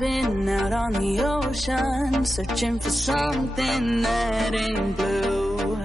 been out on the ocean, searching for something that ain't blue.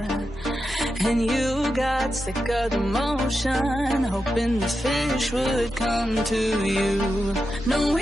And you got sick of the motion, hoping the fish would come to you. No,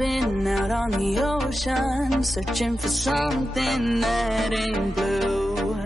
been out on the ocean, searching for something that ain't blue.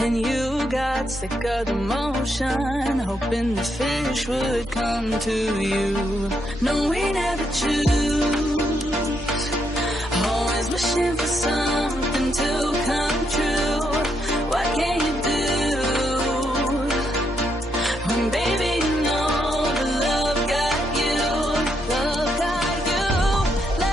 And you got sick of the motion, hoping the fish would come to you. No, we never choose. Always wishing for something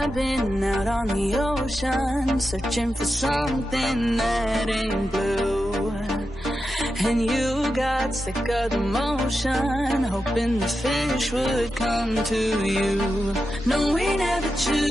I've been out on the ocean, searching for something that ain't blue. And you got sick of the motion, hoping the fish would come to you. No, we never choose.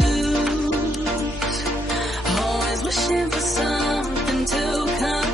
Always wishing for something to come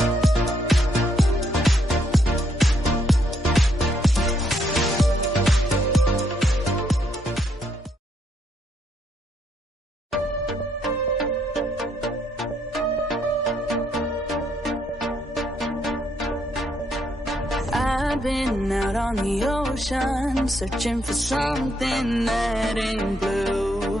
out on the ocean, searching for something that ain't blue.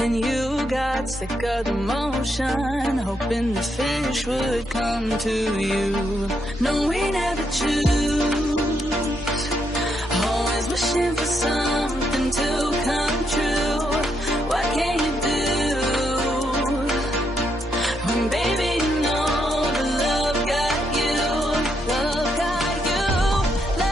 And you got sick of the motion, hoping the fish would come to you. No, we never choose.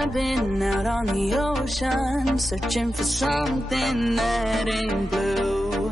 I've been out on the ocean, searching for something that ain't blue.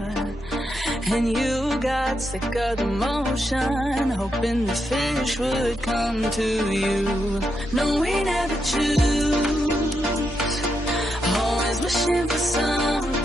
And you got sick of the motion, hoping the fish would come to you. No, we never choose. Always wishing for something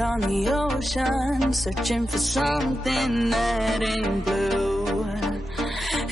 out on the ocean, searching for something that ain't blue.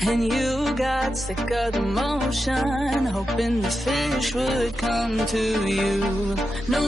And you got sick of the motion, hoping the fish would come to you. No,